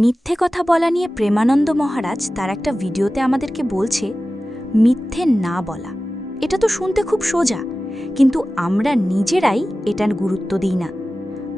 মিথ্যে কথা বলা নিয়ে প্রেমানন্দ মহারাজ তার একটা ভিডিওতে আমাদেরকে বলছে, মিথ্যে না বলা। এটা তো শুনতে খুব সোজা, কিন্তু আমরা নিজেরাই এটার গুরুত্ব দিই না।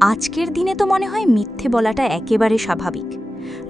আজকের দিনে তো মনে হয় মিথ্যে বলাটা একেবারে স্বাভাবিক।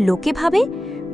লোকে ভাবে,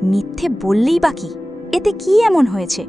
মিথ্যে বললেই বাকি এতে কি এমন হয়েছে?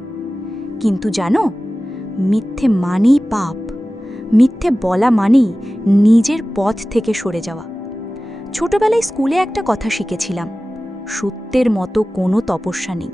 কিন্তু জানো, মিথ্যে মানেই পাপ। মিথ্যে বলা মানেই নিজের পথ থেকে সরে যাওয়া। ছোটবেলায় স্কুলে একটা কথা শিখেছিলাম, সত্যের মতো কোনো তপস্যা নেই।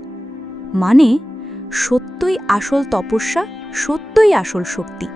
মানে সত্যই আসল তপস্যা, সত্যই আসল শক্তি।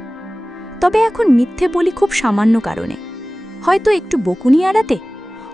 তবে এখন মিথ্যে বলি খুব সামান্য কারণে। হয়তো একটু বকুনি এড়াতে,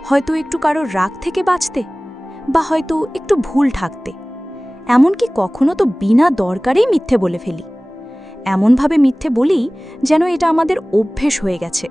হয়তো একটু কারোর রাগ থেকে বাঁচতে, বা হয়তো একটু ভুল ঠাকতে। এমনকি কখনো তো বিনা দরকারেই মিথ্যে বলে ফেলি। এমনভাবে মিথ্যে বলি যেন এটা আমাদের অভ্যেস হয়ে গেছে।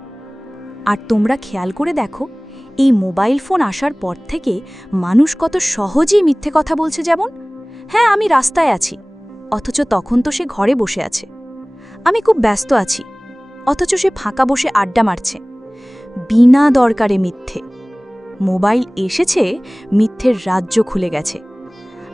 আর তোমরা খেয়াল করে দেখো এই মোবাইল ফোন আসার পর থেকে মানুষ কত সহজেই মিথ্যে কথা বলছে যেমন হ্যাঁ আমি রাস্তায় আছি, অথচ তখন তো সে ঘরে বসে আছে। আমি খুব ব্যস্ত আছি, অথচ সে ফাঁকা বসে আড্ডা মারছে। বিনা দরকারে মিথ্যে। মোবাইল এসেছে, মিথ্যের রাজ্য খুলে গেছে।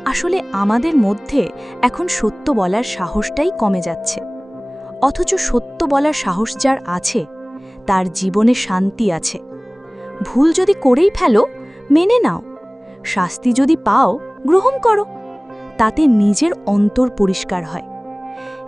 আসলে আমাদের মধ্যে এখন সত্য বলার সাহসটাই কমে যাচ্ছে। অথচ সত্য বলার সাহস যার আছে, তার জীবনে শান্তি আছে। ভুল যদি করেই ফেলো, মেনে নাও। শাস্তি যদি পাও, গ্রহণ করো। তাতে নিজের অন্তর পরিষ্কার হয়।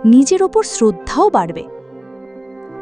নিজের ওপর শ্রদ্ধাও বাড়বে।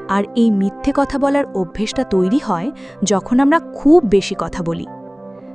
আর এই মিথ্যে কথা বলার অভ্যেসটা তৈরি হয় যখন আমরা খুব বেশি কথা বলি।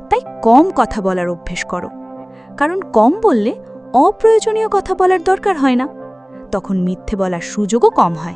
তাই কম কথা বলার অভ্যেস করো। কারণ কম বললে অপ্রয়োজনীয় কথা বলার দরকার হয় না। তখন মিথ্যে বলার সুযোগও কম হয়।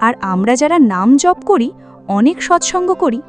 আর আমরা যারা নাম জপ করি, অনেক সৎসঙ্গ করি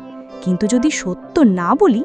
কিন্তু যদি সত্য না বলি,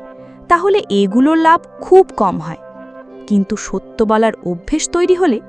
তাহলে এগুলোর লাভ খুব কম হয়। কিন্তু সত্য বলার অভ্যেস তৈরি হলে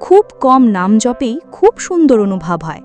খুব কম নাম জপেই খুব সুন্দর অনুভব হয়।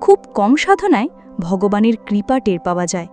খুব কম সাধনায় ভগবানের কৃপা টের পাওয়া যায়।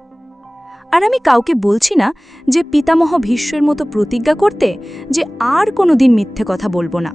আর আমি কাউকে বলছি না যে পিতামহ ভীষ্মের মতো প্রতিজ্ঞা করতে যে আর কোনো দিন মিথ্যে কথা বলব না।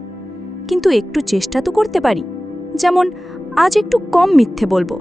কিন্তু একটু চেষ্টা তো করতে পারি। যেমন, আজ একটু কম মিথ্যে বলব।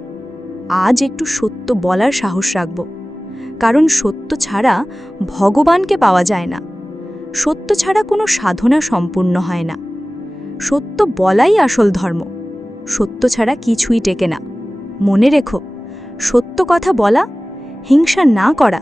আজ একটু সত্য বলার সাহস রাখব। কারণ সত্য ছাড়া ভগবানকে পাওয়া যায় না। সত্য ছাড়া কোনো সাধনা সম্পূর্ণ হয় না। সত্য বলাই আসল ধর্ম। সত্য ছাড়া কিছুই টেকে না। মনে রেখো, সত্য কথা বলা, হিংসা না করা,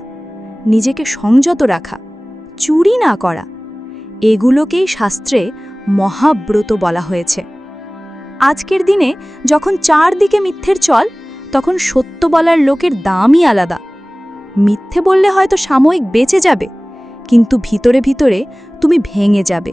নিজেকে সংযত রাখা, চুরি না করা, এগুলোকেই শাস্ত্রে মহাব্রত বলা হয়েছে। আজকের দিনে যখন চারদিকে মিথ্যের চল, তখন সত্য বলার লোকের দামই আলাদা। মিথ্যে বললে হয়তো সাময়িক বেঁচে যাবে, কিন্তু ভিতরে ভিতরে তুমি ভেঙে যাবে।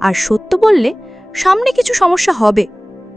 আর সত্য বললে সামনে কিছু সমস্যা হবে,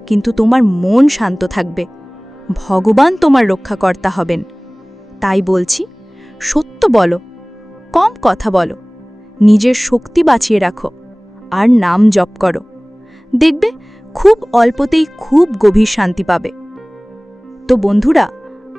কিন্তু তোমার মন শান্ত থাকবে। ভগবান তোমার রক্ষাকর্তা হবেন। তাই বলছি, সত্য বলো, কম কথা বলো, নিজের শক্তি বাঁচিয়ে রাখো, আর নাম জপ করো। দেখবে খুব অল্পতেই খুব গভীর শান্তি পাবে। তো বন্ধুরা,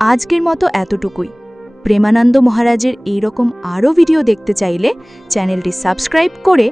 আজকের মতো এতটুকুই। প্রেমানন্দ মহারাজের এইরকম আরও ভিডিও দেখতে চাইলে চ্যানেলটি সাবস্ক্রাইব করে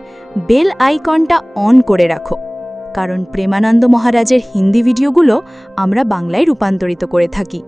বেল আইকনটা অন করে রাখো। কারণ প্রেমানন্দ মহারাজের হিন্দি ভিডিওগুলো আমরা বাংলায় রূপান্তরিত করে থাকি।